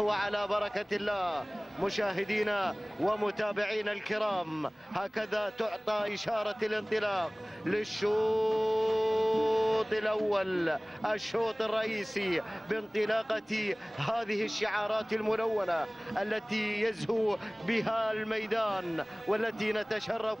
وعلى بركة الله. مشاهدينا ومتابعينا الكرام هكذا تعطى إشارة الانطلاق للشوط. الأول الشوط الرئيسي بانطلاقة هذه الشعارات الملونة التي يزهو بها الميدان والتي نتشرف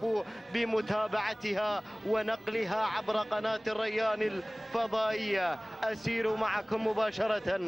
بمتابعتها ونقلها عبر قناة الريان الفضائية. أسير معكم مباشرة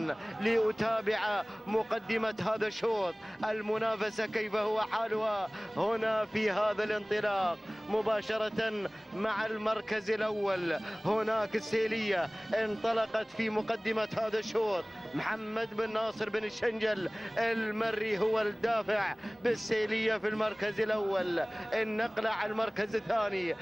لأتابع مقدمة هذا الشوط. المنافسة كيف هو حالها هنا في هذا الانطلاق؟ مباشرة مع المركز الأول هناك السيلية انطلقت في مقدمة هذا الشوط. محمد بن ناصر بن الشنجل المري هو الدافع بالسيلية في المركز الأول. النقلة على المركز الثاني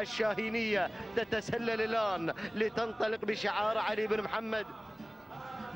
الشاهينية تتسلل الآن لتنطلق بشعار علي بن محمد.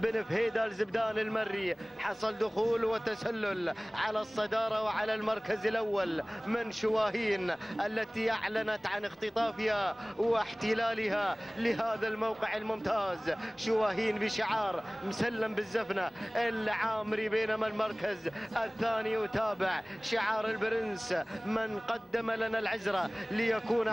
بن فهيدة الزبدان المري. حصل دخول وتسلل على الصدارة وعلى المركز الأول من شواهين التي أعلنت عن اختطافها واحتلالها لهذا الموقع الممتاز. شواهين بشعار مسلم بالزفنة. العامري بينما المركز الثاني يتابع شعار البرنس من قدم لنا العزرة ليكون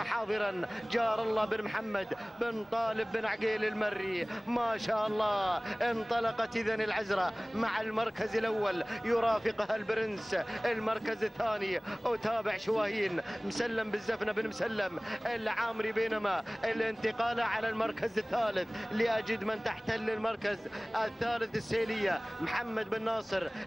حاضرا. جار الله بن محمد بن طالب بن عقيل المري. ما شاء الله انطلقت اذا العزرة مع المركز الأول. يرافقها البرنس المركز الثاني اتابع شواهين. مسلم بالزفنة بن مسلم. العامري بينما. الانتقال على المركز الثالث. لأجد من تحتل المركز الثالث السيلية. محمد بن ناصر.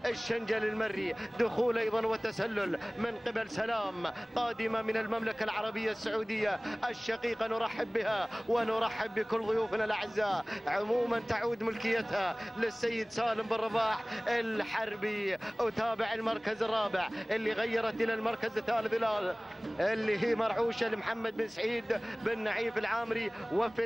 الشنجل المري. دخول أيضا وتسلل. من قبل سلام. قادمة من المملكة العربية السعودية. الشقيقة نرحب بها ونرحب بكل ضيوفنا الأعزاء. عموما تعود ملكيتها. للسيد سالم بن رباح الحربي أتابع المركز الرابع اللي غيرت إلى المركز الثالث الآن اللي هي مرعوشة لمحمد بن سعيد بن نعيف العامري وفي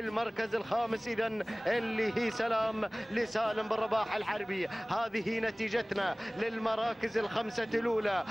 المركز الخامس إذا اللي هي سلام لسالم بن رباح الحربي. هذه نتيجتنا للمراكز الخمسة الأولى.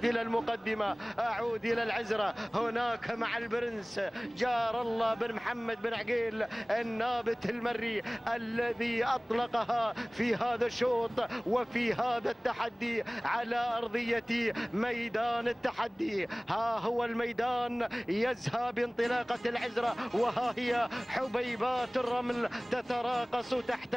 وأعود إلى المقدمة أعود إلى العزرة. هناك مع البرنس جار الله بن محمد بن عقيل النابت المري الذي أطلقها في هذا الشوط وفي هذا التحدي على أرضية ميدان التحدي. ها هو الميدان يزهى بانطلاقة العزرة وها هي حبيبات الرمل تتراقص تحت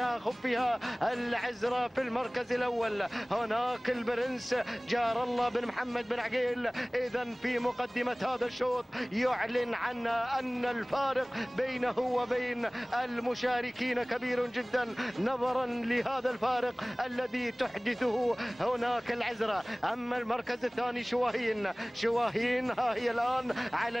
خفها العزرة في المركز الأول. هناك البرنس جار الله بن محمد بن عقيل. إذا في مقدمة هذا الشوط يعلن عنا أن الفارق بينه وبين المشاركين كبير جدا نظرا لهذا الفارق الذي تحدثه هناك العزرة. أما المركز الثاني شواهين. شواهين ها هي الآن على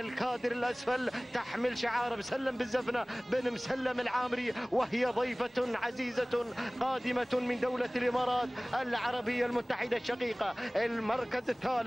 الكادر الأسفل تحمل شعار مسلم بالزفنة بن مسلم العامري وهي ضيفة عزيزة قادمة من دولة الإمارات العربية المتحدة الشقيقة. المركز الثالث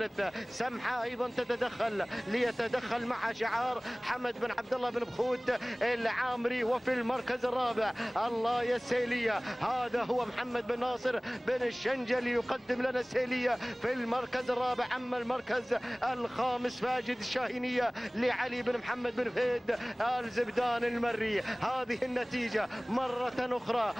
سمحة أيضا تتدخل ليتدخل مع شعار حمد بن عبد الله بن بخوت العامري وفي المركز الرابع الله يا السيلية هذا هو محمد بن ناصر بن الشنجلي يقدم لنا السيلية في المركز الرابع. أما المركز الخامس فاجد الشاهينية لعلي بن محمد بن فهد الزبدان المري. هذه النتيجة مرة أخرى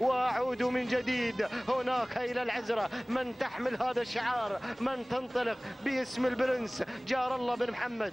وأعود من جديد هناك إلى العزرة. من تحمل هذا الشعار من تنطلق باسم البرنس جار الله بن محمد.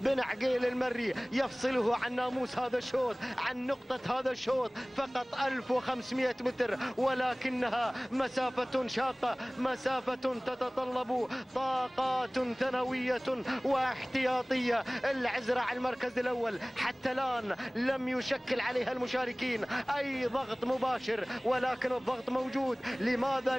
بن عقيل المري يفصله عن ناموس هذا الشوط عن نقطة هذا الشوط فقط 1500 متر ولكنها مسافة شاقة مسافة تتطلب طاقات ثانوية واحتياطية. العزرة على المركز الأول حتى الآن لم يشكل عليها المشاركين أي ضغط مباشر ولكن الضغط موجود. لماذا؟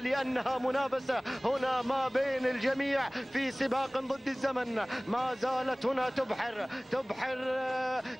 لأنها منافسة. هنا ما بين الجميع في سباق ضد الزمن. ما زالت هنا تبحر تبحر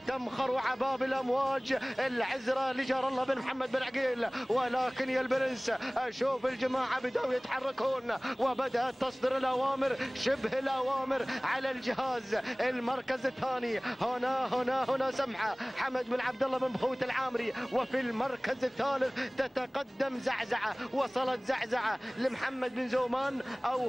تمخر عباب الأمواج. العزرة لجار الله بن محمد بن عقيل. ولكن يا البرنس أشوف الجماعة بدأوا يتحركون. وبدات تصدر الأوامر شبه الأوامر على الجهاز. المركز الثاني هنا هنا هنا سمحة. حمد بن عبد الله بن بخوت العامري. وفي المركز الثالث تتقدم زعزعة. وصلت زعزعة لمحمد بن زومان. أو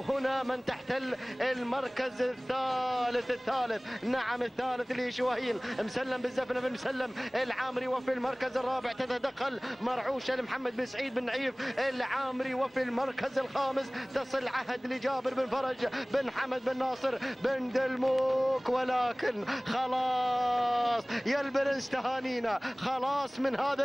هنا من تحتل المركز الثالث الثالث. نعم الثالث لشواهين مسلم بالزفنة بن مسلم. العامري وفي المركز الرابع. تتدخل مرعوشة لمحمد بن سعيد بن نعيف. العامري وفي المركز الخامس. تصل عهد لجابر بن فرج بن حمد بن ناصر. بن دلموك ولكن خلاص يا البرنس تهانينا خلاص من هذا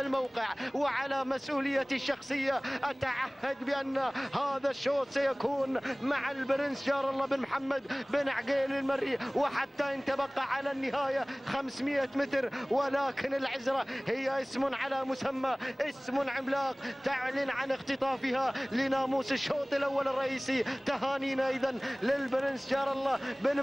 الموقع. وعلى مسؤوليتي الشخصية أتعهد بأن هذا الشوط سيكون مع البرنس جار الله بن محمد بن عقيل المري وحتى ان تبقى على النهاية 500 متر ولكن العزرة هي اسم على مسمى اسم عملاق تعلن عن اختطافها لناموس الشوط الأول الرئيسي. تهانينا إذا للبرنس جار الله بن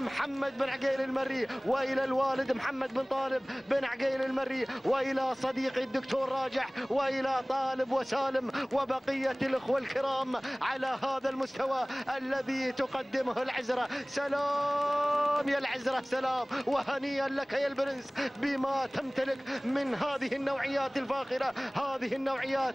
محمد بن عقيل المري وإلى الوالد محمد بن طالب بن عقيل المري وإلى صديقي الدكتور راجح وإلى طالب وسالم وبقية الأخوة الكرام على هذا المستوى الذي تقدمه العزرة. سلام يا العزرة سلام. وهنيئا لك يا البرنس بما تمتلك من هذه النوعيات الفاخرة. هذه النوعيات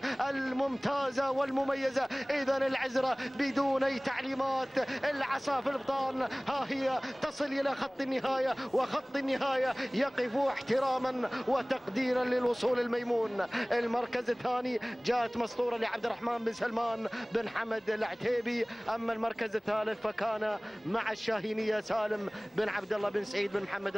الممتازة والمميزة. إذا العزرة بدون أي تعليمات. العصا في الابطال ها هي تصل إلى خط النهاية وخط النهاية يقف احتراما وتقديرا للوصول الميمون. المركز الثاني جاءت مسطورة لعبد الرحمن بن سلمان بن حمد العتيبي. أما المركز الثالث فكان مع الشاهينية سالم بن عبد الله بن سعيد بن محمد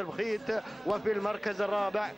البخيت وفي المركز الرابع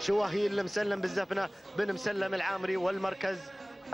شواهيل المسلم بالزفنة بن مسلم العامري والمركز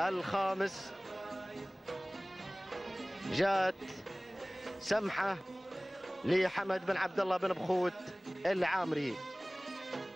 الخامس جاءت سمحة لحمد بن عبد الله بن بخوت العامري.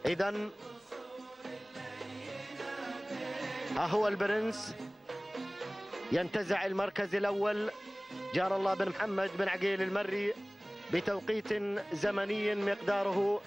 إذا هو البرنس ينتزع المركز الأول جار الله بن محمد بن عقيل المري. بتوقيت زمني مقداره.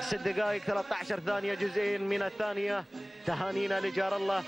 ست دقائق 13 ثانية جزئين من الثانية. تهانينا لجار الله.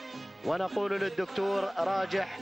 ونقول للدكتور راجح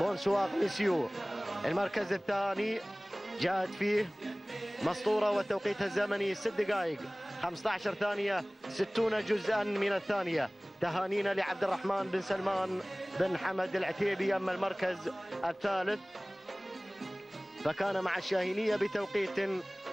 بونسواق ميسيو المركز الثاني جاءت فيه مسطورة والتوقيت الزمني. ست دقائق 15 ثانية 60 جزءا من الثانية. تهانينا لعبد الرحمن بن سلمان بن حمد العتيبي. أما المركز الثالث فكان مع الشاهينية بتوقيت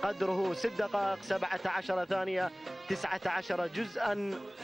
قدره 6 دقائق 17 ثانية 19 جزءا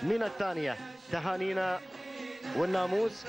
من الثانية. تهانينا والناموس.